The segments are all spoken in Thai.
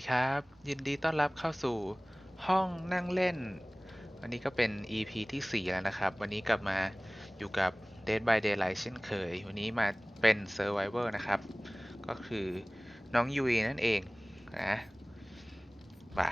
ดีครับ ยินดีต้อนรับเข้าสู่ห้องนั่งเล่น วันนี้ก็เป็น EP ที่ 4 แล้วนะครับ วันนี้กลับมาอยู่กับ Dead by Daylight เช่นเคย วันนี้มาเป็น Survivor นะครับ ก็คือน้องยุยนั่นเองนะบ่า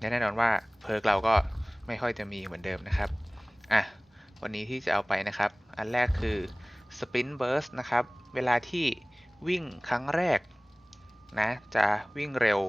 แน่นอนว่าเพิร์กเราก็ไม่ค่อยจะมีเหมือนเดิมนะครับ อะ วันนี้ที่จะเอาไปนะครับ อันแรกคือ Spin Burst นะครับ เวลาที่วิ่งครั้งแรก นะ จะวิ่งเร็ว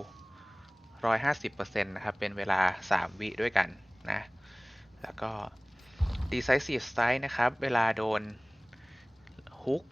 150%นะครับ เป็นเวลา 3 วิด้วยกันนะ แล้วก็ decisive strike นะครับ เวลาโดนฮุก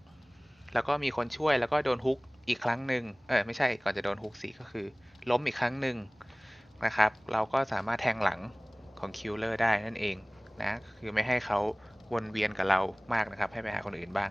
แล้วก็มีคนช่วยแล้วก็โดนฮุกอีกครั้งหนึ่งเออไม่ใช่ก่อนจะโดนฮุกสิก็คือ ล้มอีกครั้งหนึ่งนะครับ เราก็สามารถแทงหลังของคิลเลอร์ได้นั่นเองนะ คือไม่ให้เขาวนเวียนกับเรามากนะครับ ให้ไปหาคนอื่นบ้าง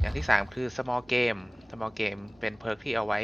อย่างที่ 3 คือ small game small game เป็นเพิร์กที่เอาไว้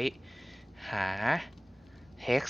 หา hex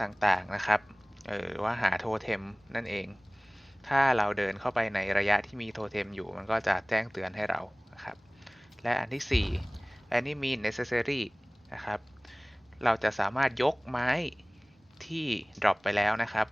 ต่างๆนะครับ เออว่าหาโทเทมนั่นเอง ถ้าเราเดินเข้าไปในระยะที่มีโทเทมอยู่ มันก็จะแจ้งเตือนให้เรานะครับ และอันที่ 4 enemy necessary นะครับ เราจะสามารถยกไม้ที่ drop ไปแล้วนะครับ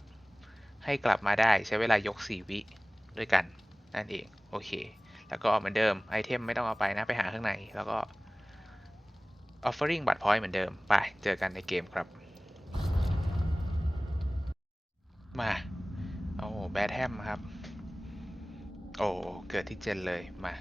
ให้กลับมาได้ใช้เวลายก 4 วิด้วยกันนั่นเอง โอเค แล้วก็เหมือนเดิมไอเทมไม่ต้องเอาไปนะไปหาข้างในแล้วก็ offering บัตรพอยต์เหมือนเดิม ไป เจอกันในเกมครับ มาโอ้แบทแฮมครับ โอ้ เกิดที่เจนเลยมา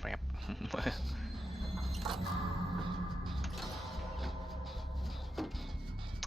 แป๊บ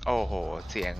โอ้โห เสียง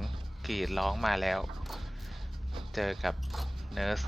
กรีดร้องมาแล้ว เจอกับเนิร์ส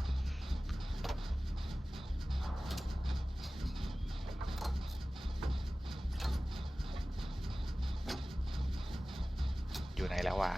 อยู่ไหนแล้ววะ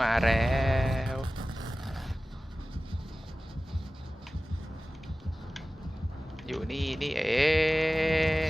มาแล้วอยู่นี่นี่เอ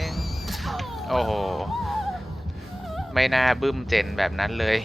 งโอ้โหไม่น่าบึ้มเจนแบบนั้นเลย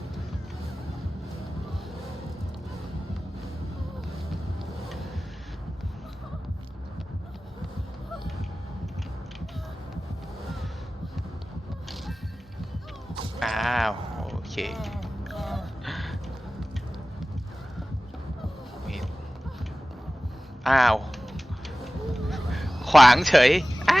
งเฉยอ้า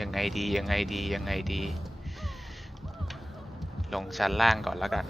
ยังไงดียังไงดียังไงดี ลงชั้นล่างก่อนแล้วกัน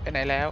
ไปไหนแล้ว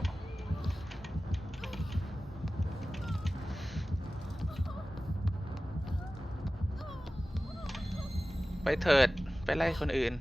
ไปเถิดไปไล่คนอื่น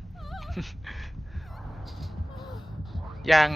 ยัง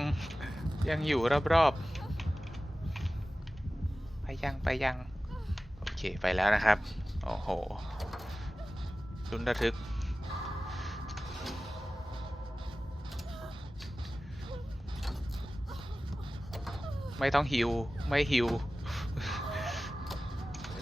ยังอยู่รอบๆ ไปยังไปยัง โอเคไปแล้วนะครับ โอ้โหรุนระทึก ไม่ต้องฮิว ไม่ฮิว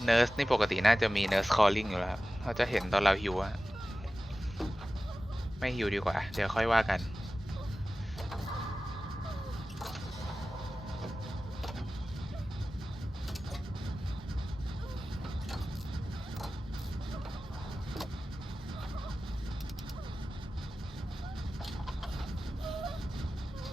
เนิร์สนี่ปกติน่าจะมีเนิร์สคอลลิ่งอยู่แล้ว เขาจะเห็นตอนเราฮิวอะ ไม่หิวดีกว่า เดี๋ยวค่อยว่ากัน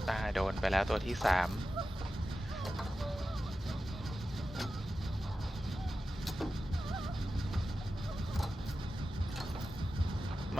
ตาโดนไปแล้วตัวที่สาม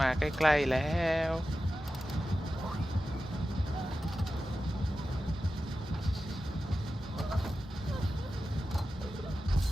มาใกล้ ๆ แล้ว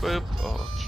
ปึ๊บโอเค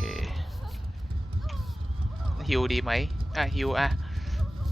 ฮิวดีไหมอะฮิวอะ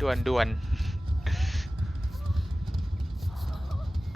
ด่วนด่วน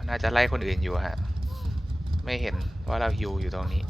น่าจะไล่คนอื่นอยู่ฮะ ไม่เห็นว่าเราฮิวอยู่ตรงนี้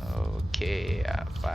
โอเคอะไป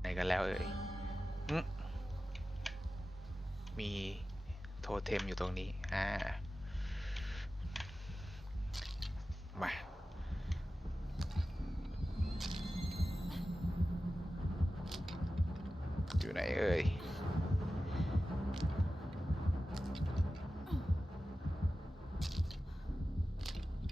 ไหน กันแล้วเอ่ยมมีโทเทมอยู่ตรงนี้ อ่า มา อยู่ไหนเอ่ย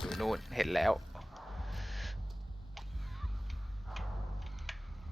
อยู่นู่น เห็นแล้ว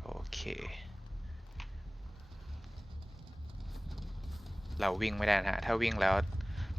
โอเค เราวิ่งไม่ได้นะฮะ ถ้าวิ่งแล้ว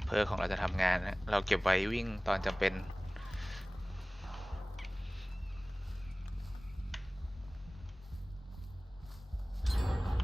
เพอร์ของเราจะทำงานนะเราเก็บไว้วิ่งตอนจำเป็น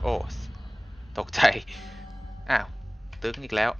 โอ้ตกใจ อ้าว ตึกอีกแล้ว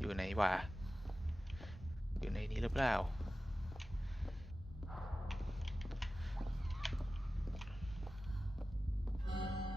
อยู่ไหนวะ อยู่ในนี้หรือเปล่า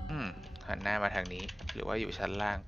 อืม หันหน้ามาทางนี้ หรือว่าอยู่ชั้นล่าง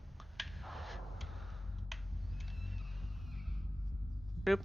ปึ๊บ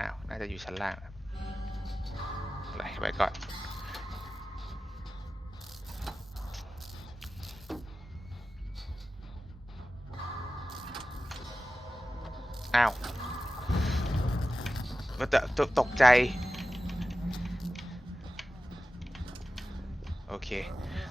อ้าว น่าจะอยู่ชั้นล่างไหลไปก่อน อ้าวก็จะตตกใจ โอเค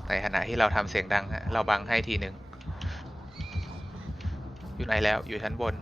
ในขณะที่เราทำเสียงดังฮะ เราบังให้ทีหนึ่งอยู่ไหนแล้ว อยู่ชั้นบน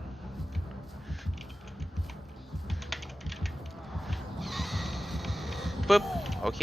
โอเค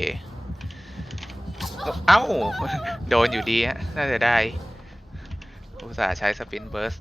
เอ้า โดนอยู่ดีฮะ น่าจะได้ อุตส่าห์ใช้สปินเบิร์ส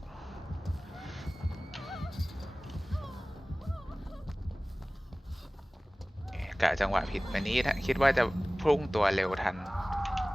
กะจังหวะผิดไปนี้นะคิดว่าจะพุ่งตัวเร็วทัน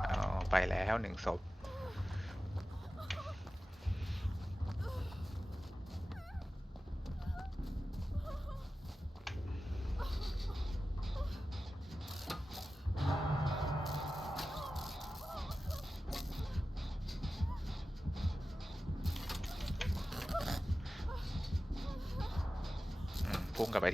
เอไปแล้วหนึ่งศพ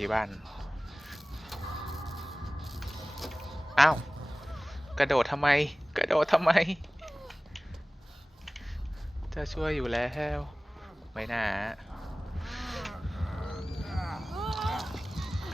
ที่บ้าน อ้าว กระโดดทำไม กระโดดทำไม จะช่วยอยู่แล้ว ไม่น่า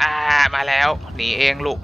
อ่า มาแล้ว หนีเองลูก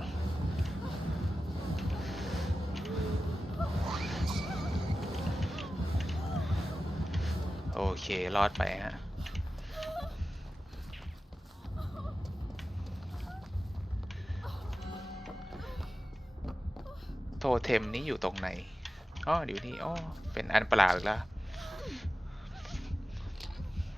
โอเค รอดไปฮะ โทเทมนี้อยู่ตรงไหนอ๋ออยู่นี่อ๋อเป็นอันเปล่าอีกแล้ว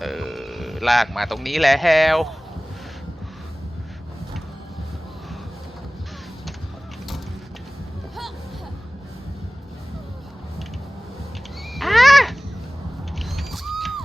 เออลากมาตรงนี้แล้ว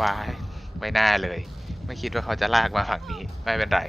ว้ายไม่น่าเลย ไม่คิดว่าเขาจะลากมาฝั่งนี้ ไม่เป็นไร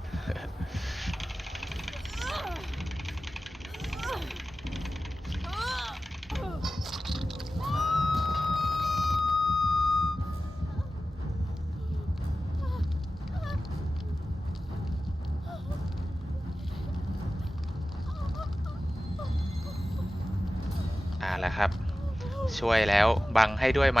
ช่วยแล้ว บังให้ด้วยไหม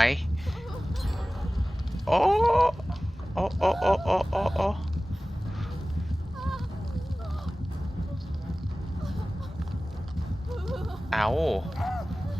โอ้ โอ้ โอ้ โอ้ โอ้ โอ้โอ้เอา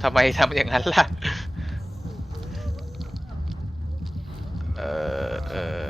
ทำไมทำอย่างนั้นล่ะ เออเออ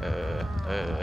เออเออ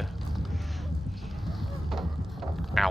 เอา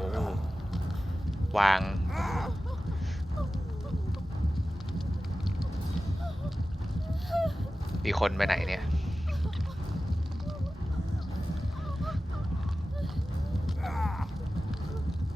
วาง มี คนไปไหนเนี่ย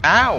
อ้าว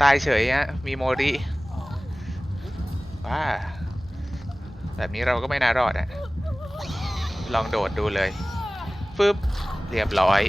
ตายเฉยฮะ มีโมริว้า แบบนี้เราก็ไม่น่ารอดอะลองโดดดูเลย ฟึบ เรียบร้อย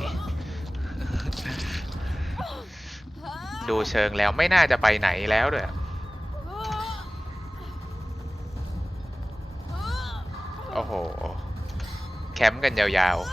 ดูเชิงแล้วไม่น่าจะไปไหนแล้วด้วย แคมป์กันยาวๆ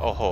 โอ้โห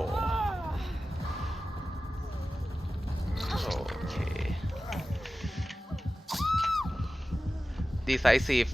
โอเค ดีไซน์ซีฟ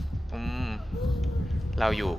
เราอยู่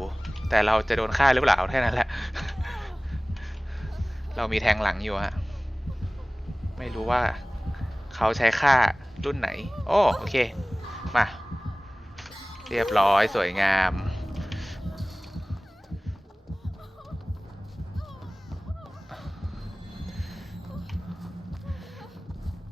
แต่เราจะโดนฆ่าหรือเปล่าแค่นั้นแหละ เรามีแทงหลังอยู่ฮะ ไม่รู้ว่า เขาใช้ค่ารุ่นไหน โอ้โอเค มา เรียบร้อยสวยงาม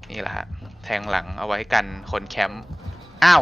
นี่แหละฮะ แทงหลังเอาไว้กันคนแคมป์ อ้าว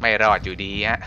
ไม่รอดอยู่ดีฮะ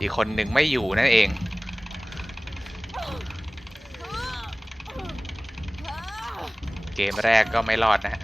อีกคนหนึ่งไม่อยู่นั่นเอง กมแรกก็ไม่รอดนะฮะ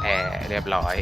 แพ้เรียบร้อย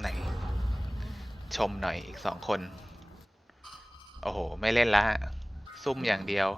ไหน ชมหน่อยอีกสองคน โอ้โห ไม่เล่นละซุ่มอย่างเดียว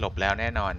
หลบแล้วแน่นอน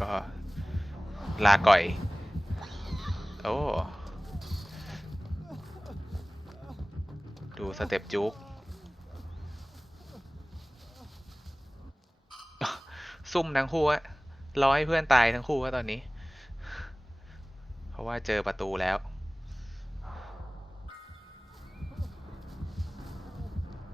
ก็ลาก่อย โอ้ ดูสเต็ปจุกซุ่มทั้งคู่อะรอให้เพื่อนตายทั้งคู่อะตอนนี้ เพราะว่าเจอประตูแล้ว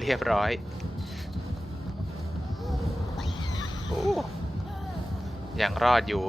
เรียบร้อย ยังรอดอยู่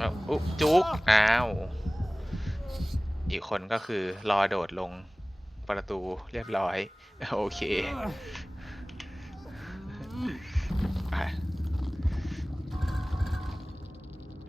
อาอุ๊จุกอ้าว อีกคนก็คือรอโดดลงประตูเรียบร้อย โอเคไป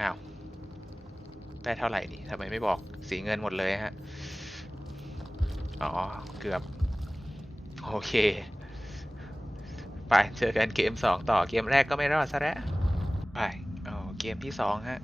อ้าว ได้เท่าไหร่นี่ทำไมไม่บอกสีเงินหมดเลยฮะ อ๋อ เกือบ โอเค ไปเจอกันเกมสองต่อเกมแรกก็ไม่รอดซะแล้ว ไปเอเกมที่สองฮะ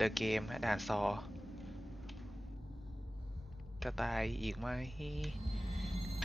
The Game ฮะด่านซอจะตายอีกไหม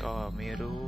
ก็ไม่รู้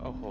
โอ้โห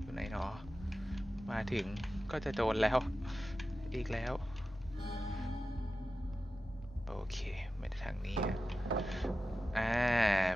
อยู่ไหนหนอมาถึงก็จะโดนแล้ว อีกแล้ว โอเค ไม่ได้ทางนี้อะอ่า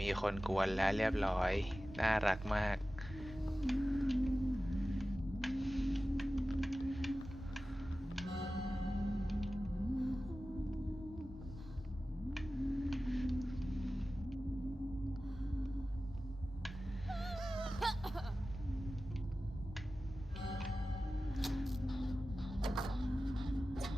มีคนกวนแล้วเรียบร้อย น่ารักมาก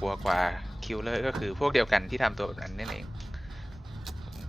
ากลัวกว่าคิวเลอร์ก็คือพวกเดียวกันที่ทำตัวแบบนั้นนั่นเอง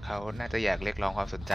เขาน่าจะอยากเรียกร้องความสนใจ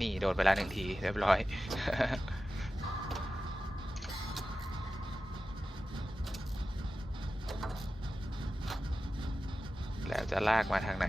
นี่โดนไปแล้วหนึ่งทีเรียบร้อย แล้วจะลากมาทางไหน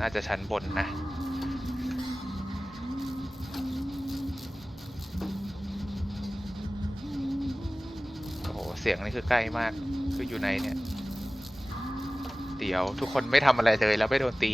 น่าจะชั้นบนนะโอ้โหเสียงนี่คือใกล้มากคืออยู่ไหนเนี่ย เดี๋ยวทุกคนไม่ทำอะไรเลยแล้วไม่โดนตี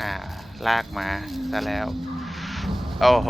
อ่า ลากมาซะแล้ว โอ้โห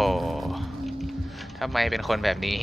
ทำไมเป็นคนแบบนี้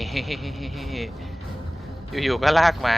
อยู่ๆก็ลากมา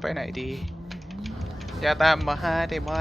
ไปไหนดี อย่าตามมาหาได้ไหม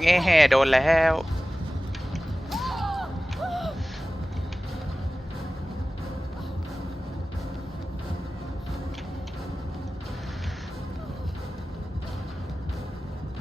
แง่แห่โดนแล้ว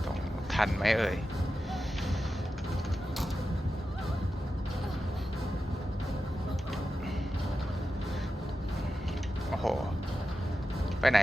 ต้องทันไหมเอ่ย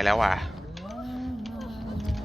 แล้ววะ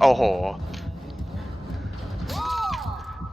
โอ้โห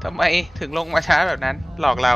ทำไมถึงลงมาช้าแบบนั้น หลอกเรา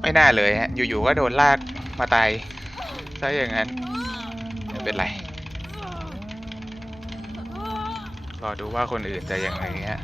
ไม่น่าเลยฮะ อยู่ๆก็โดนลากมาตายซะอย่างนั้นไม่เป็นไร รอดูว่าคนอื่นจะยังไงฮะ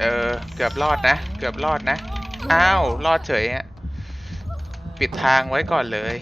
เออ เกือบรอดนะ เกือบรอดนะ อ้าว รอดเฉยฮะ ปิดทางไว้ก่อนเลย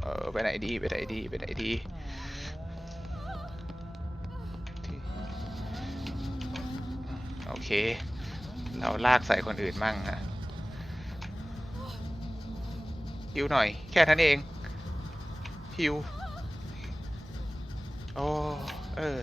เออไปไหนดีไปไหนดีไปไหนดีโอเค เราลากใส่คนอื่นมั่งฮะฮิวหน่อย แค่นั้นเองฮิวโอ้เออ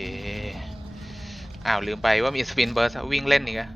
อเคอ้าวลืมไปว่ามีสปินเบิร์สวิ่งเล่นอีกอะ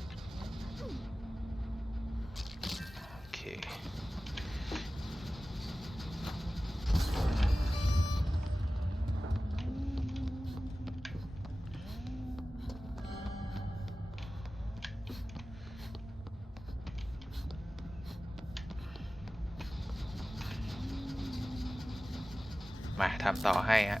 มาทำต่อให้ฮะ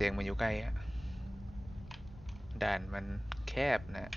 เสียงมันอยู่ใกล้อะด่านมันแคบนะ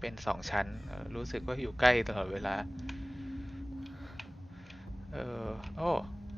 เป็นสองชั้น รู้สึกว่าอยู่ใกล้ตลอดเวลา เออ โอ้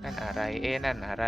นั่นอะไร เอ๊นั่นอะไร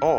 โอ้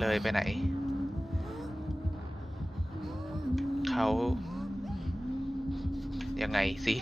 เลยไปไหน เขายังไงสิ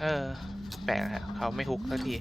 เออ แปลกฮะเขาไม่ฮุกสักที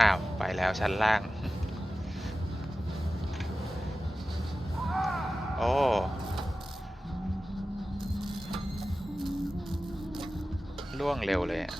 อ้าว ไปแล้วชั้นล่าง ล่วงเร็วเลยอะ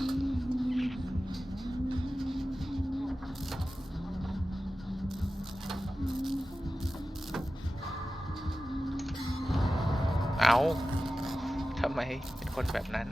เอาทำไมเป็นคนแบบนั้น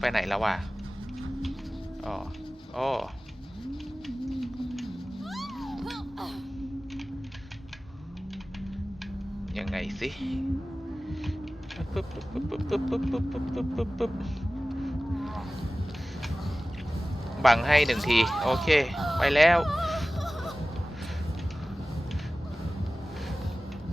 ไปไหนแล้ววะอ๋อโอ้ยังไงสิปึ๊บปึ๊บปึ๊บปึ๊บปึ๊บปึ๊บปึ๊บปึ๊บปึ๊บปึ๊ บังให้หนึ่งที โอเค ไปแล้ว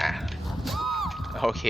อะ โอเค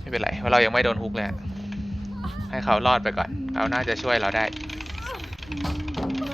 ไม่เป็นไรเพราะเรายังไม่โดนฮุกเลยให้เขารอดไปก่อน เขาน่าจะช่วยเราได้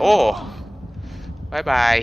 โอ้บายบาย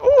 โอ้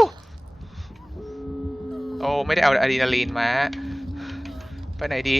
โอ้ ไม่ได้เอาอะดรีนาลีนมา ไปไหนดี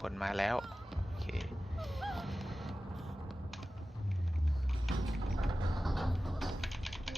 คนมาแล้ว โอเค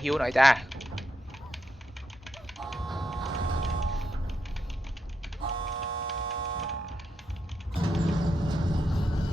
ฮิวหน่อยจ้า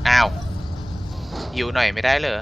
อ้าวฮิวหน่อยไม่ได้เหรอ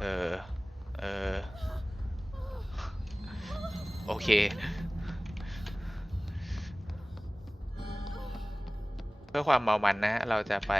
เออ เออ โอเค เพื่อความเมามันนะ เราจะไป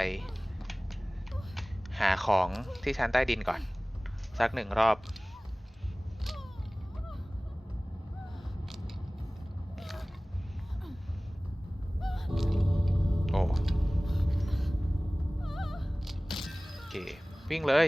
หาของที่ชั้นใต้ดินก่อน สักหนึ่งรอบ โอ้โอเค วิ่งเลย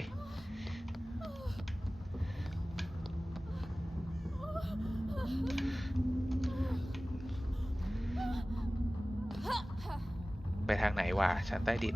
ไปทาชั้นใต้ดิน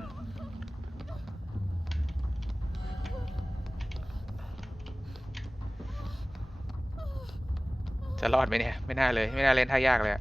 จะรอดไหมเนี่ย ไม่น่าเลย ไม่น่าเล่นท่ายากเลย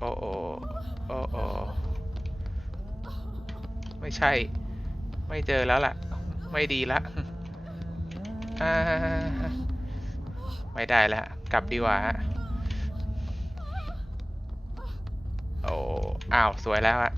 โอ้โอโอ้โอไม่ใช่ ไม่เจอแล้วล่ะ ไม่ดีละอ่า ไม่ได้แล้วกลับดีกว่าฮะโอ้อ้าวสวยแล้วอะ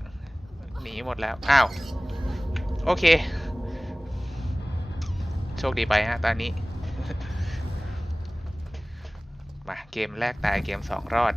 หนีหมดแล้ว อ้าว โอเค โชคดีไปฮะ ตอนนี้ มา เกมแรกตายเกมสองรอด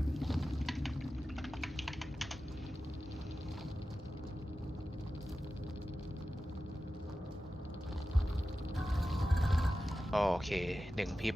โอเคหนึ่งพิบ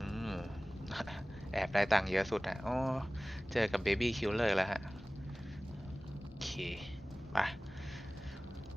อืม แอบได้ตังค์เยอะสุดอะอ๋อเจอกับเบบี้คิลเลอร์แล้วฮะ โอเคมา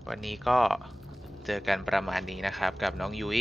วันนี้ก็เจอกันประมาณนี้นะครับ กับน้องยุ้ย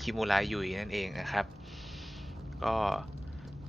คิมูระยุ้ยนั่นเองนะครับ ก็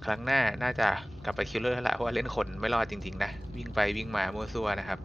ครั้งหน้าน่าจะกลับไปคิลเลอร์แล้วละเพราะว่าเล่นคนไม่รอดจริง ๆ นะ วิ่งไปวิ่งมามั่วซั่วนะครับ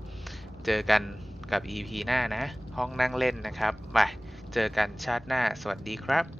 เจอกันกับ EP หน้านะ ห้องนั่งเล่นนะครับไปเจอกันชาติหน้าสวัสดีครับ